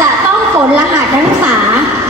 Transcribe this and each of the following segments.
จะต้องฝนรหัสนักศึกษา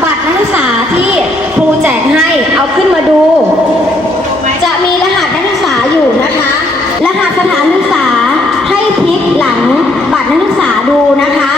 บัตรนักศึกษาที่ครูแจกให้เอาขึ้นมาดู จะมีรหัสนักศึกษาอยู่นะคะ รหัสสถานศึกษาให้พลิกหลังบัตรนักศึกษาดูนะคะ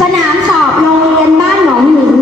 สนามสอบโรงเรียนบ้านหนองหิน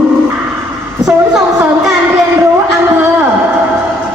ศูนย์ส่งเสริมการเรียนรู้อำเภอ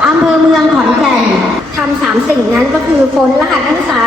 อำเภอเมืองขอนแก่นทำสามสิ่งนั้นก็คือฝนรหัสนักศึกษา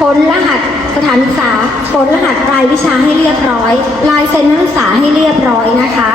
ฝนรหัส สถานศึกษาฝนรหัสรายวิชาให้เรียบร้อย ลายเซ็นนักศึกษาให้เรียบร้อยนะคะ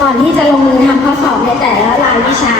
ก่อนที่จะลงมือทำข้อสอบในแต่ละรายวิชา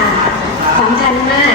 สำคัญมาก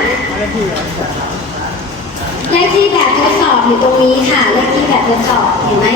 เลขที่แบบทดสอบอยู่ตรงนี้ค่ะ เลขที่แบบทดสอบเห็นไหม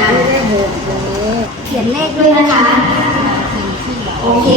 อะเขียนเลขด้วยนะคะ โอเค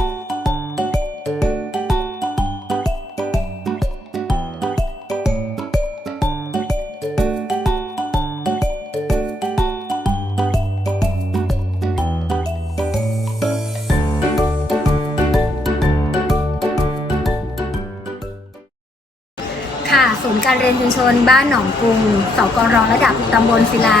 ค่ะ ศูนย์การเรียนชุมชน บ้านหนองกรุงสกรระดับตำบลศิลา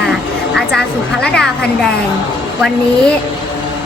อาจารย์สุภรดาพันแดง วันนี้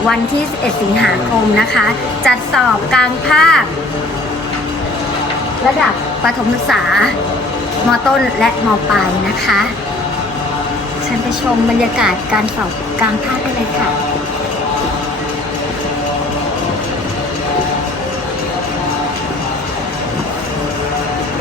วันที่ 11 สิงหาคมนะคะ จัดสอบกลางภาค ระดับประถมศึกษามต้นและมปลายนะคะเชิญไปชมบรรยากาศการสอบกลางภาคได้เลยค่ะ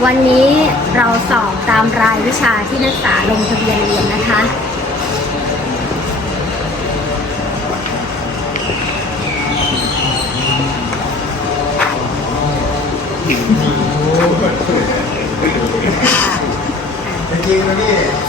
วันนี้เราสอบตามรายวิชาที่นักศึกษาลงทะเบียนเรียนนะคะ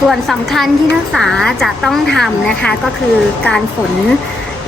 ส่วนสำคัญที่นักศึกษาจะต้องทำนะคะก็คือการฝน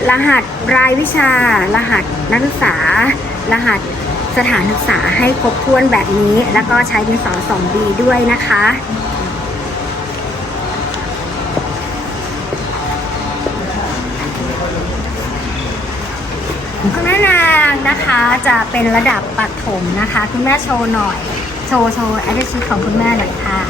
รหัสรายวิชา รหัสนักศึกษา รหัสสถานศึกษาให้ครบถ้วนแบบนี้ แล้วก็ใช้ดินสอ 2B ด้วยนะคะ คุณแม่นางนะคะจะเป็นระดับปัถมนะคะ คุณแม่โชว์หน่อย โชว์โชว์แอดชิตของคุณแม่หน่อยค่ะ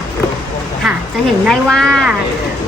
ค่ะ จะเห็นได้ว่า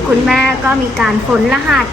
คุณแม่ก็มีการฝนรหัส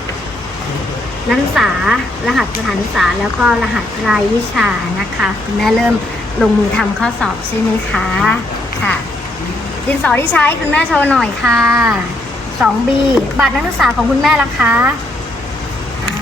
นักศึกษารหัสสถานศึกษาแล้วก็รหัสรายวิชานะคะคุณแม่เริ่มลงมือทำข้อสอบใช่ไหมคะค่ะดินสอที่ใช้คุณแม่โชว์หน่อยค่ะ 2B บัตรนักศึกษาของคุณแม่ละคะอ่า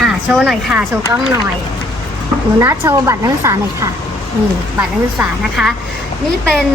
อ่าโชว์หน่อยค่ะ โชว์กล้องหน่อยหนูนัดโชว์บัตรนักศึกษาหน่อยค่ะนี่บัตรนักศึกษานะคะ นี่เป็น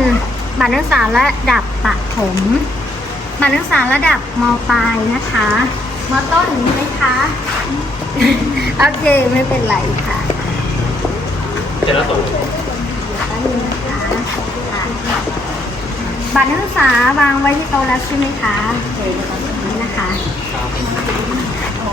บัตรนักศึกษาระดับประถมบัตรนักศึกษาระดับมปลายนะคะ มต้นมีไหมคะ โอเคไม่เป็นไรค่ะเจแล้วส่งแป๊บนึงนะคะค่ะบัตรนักศึกษาวางไว้ที่โต๊ะแล้วใช่ไหมคะนี่นะคะ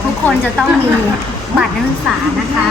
ทุกคนจะต้องมีบัตรนักศึกษานะคะ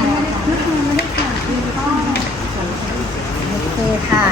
โอเคค่ะ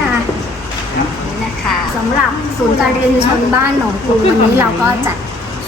ค่ะนี่นะคะ สำหรับศูนย์การเรียนชนบ้านหนองกรุงวันนี้เราก็จัด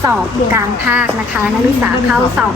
สอบกลางภาคนะคะ นักศึกษาเข้าสอบ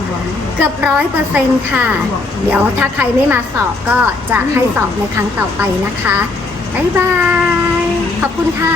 เกือบร้อยเปอร์เซ็นต์ค่ะ เดี๋ยวถ้าใครไม่มาสอบก็จะให้สอบในครั้งต่อไปนะคะ บ๊ายบาย ขอบคุณค่ะ